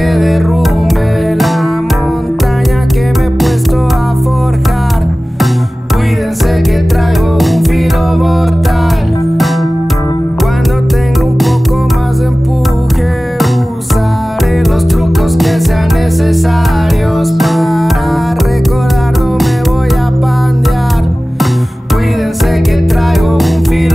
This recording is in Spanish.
que derrumba.